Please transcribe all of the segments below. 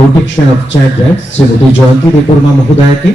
Protection of child rights Shrimati Jayanti Debbarma মহোদয়াকে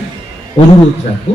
অনুরোধ রাখব।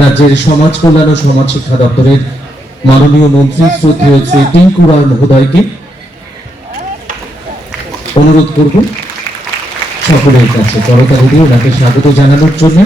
রাজ্যের সমাজ কল্যাণ ও সমাজ শিক্ষা দপ্তরের মাননীয় মন্ত্রী শ্রদ্ধেয় শ্রী টিঙ্কু রায় মহোদয়কে অনুরোধ করব। সকলের কাছে করতালি দিয়ে ওনাকে স্বাগত জানানোর জন্য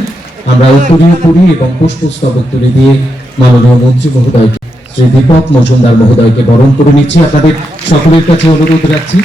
আমরা উত্তরীয় পুরী এবং পুষ্পস্তবক তুলে দিয়ে মাননীয় মন্ত্রী মহোদয়কে, শ্রী দীপক মজুমদার মহোদয়কে বরণ করে নিচ্ছি। আপনাদের সকলের কাছে অনুরোধ রাখছি।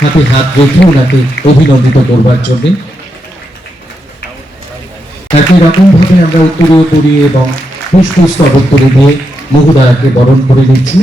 হাতে হাত রেখে ওনাকে অভিনন্দিত করবার জন্য। একই রকম ভাবে আমরা উত্তরীয় করিয়ে এবং পুষ্পস্তবক তুলে দিয়ে মহোদয়াকে বরণ করে নিচ্ছি।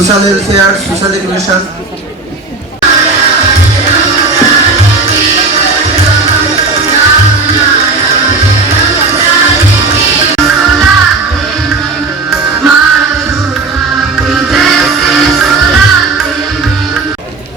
Social welfare social education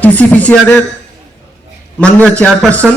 TCPCR এর মাননীয় চেয়ারপারসন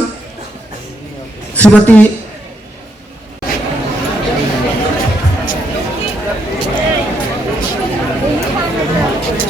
শ্রীমতী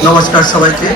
নমস্কার সবাইকে।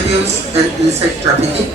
Drug abuse and insect trafficking.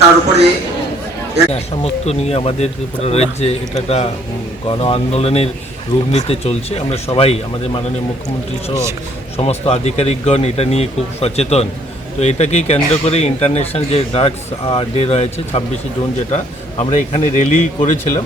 তার উপরে নিয়ে আমাদের ত্রিপুরা রাজ্যে এটা একটা গণ আন্দোলনের রূপ নিতে চলছে। আমরা সবাই, আমাদের মাননীয় মুখ্যমন্ত্রী সহ সমস্ত আধিকারিকগণ এটা নিয়ে খুব সচেতন। তো এটাকেই কেন্দ্র করে ইন্টারন্যাশনাল যে ড্রাগস ডে রয়েছে, ছাব্বিশে জুন যেটা, আমরা এখানে র্যালি করেছিলাম।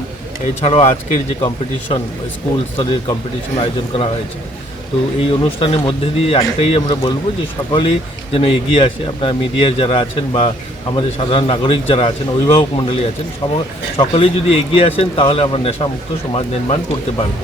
এছাড়াও আজকের যে কম্পিটিশন স্কুল স্তরের কম্পিটিশন আয়োজন করা হয়েছে। তো এই অনুষ্ঠানের মধ্যে দিয়ে একটাই আমরা বলব যে সকলেই যেন এগিয়ে আসে। আপনার মিডিয়ার যারা আছেন বা আমাদের সাধারণ নাগরিক যারা আছেন, অভিভাবক মণ্ডলী আছেন সকলেই যদি এগিয়ে আসেন তাহলে আমরা নেশামুক্ত সমাজ নির্মাণ করতে পারব।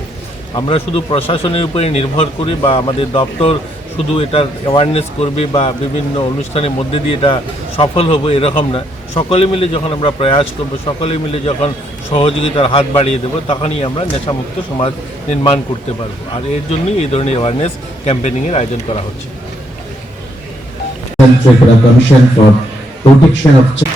আমরা শুধু প্রশাসনের উপরে নির্ভর করি বা আমাদের দপ্তর শুধু এটার অ্যাওয়ারনেস করবে বা বিভিন্ন অনুষ্ঠানের মধ্যে দিয়ে এটা সফল হবে এরকম না। সকলে মিলে যখন আমরা প্রয়াস করব, সকলে মিলে যখন সহযোগিতার হাত বাড়িয়ে দেবো, তখনই আমরা নেশামুক্ত সমাজ নির্মাণ করতে পারব। আর এর জন্যই এই ধরনের অ্যাওয়ারনেস ক্যাম্পেনিংয়ের আয়োজন করা হচ্ছে।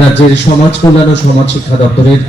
রাজ্যের সমাজ কল্যাণ ও সমাজ শিক্ষা দপ্তরের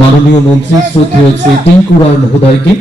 মাননীয় মন্ত্রী শ্রদ্ধেয় শ্রী টিঙ্কু রায় মহোদয়কে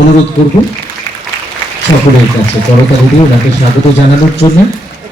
অনুরোধ করব সকলের কাছে করতালি দিয়ে ওনাকে স্বাগত জানানোর জন্য।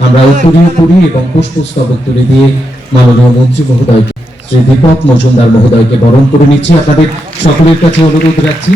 আমরা উত্তরীয় পুরী এবং পুষ্পস্তবক তুলে দিয়ে মাননীয় মন্ত্রী মহোদয়কে, শ্রী দীপক মজুমদার মহোদয়কে বরণ করে নিচ্ছি। আপনাদের সকলের কাছে অনুরোধ রাখছি,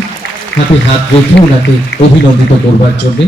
হাতে হাত রেখে ওনাকে অভিনন্দিত করবার জন্য।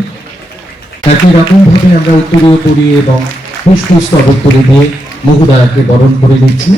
একই রকম ভাবে আমরা উত্তরীয় পুরী এবং পুষ্পস্তবক তুলে দিয়ে মহোদয়াকে বরণ করে নিচ্ছি।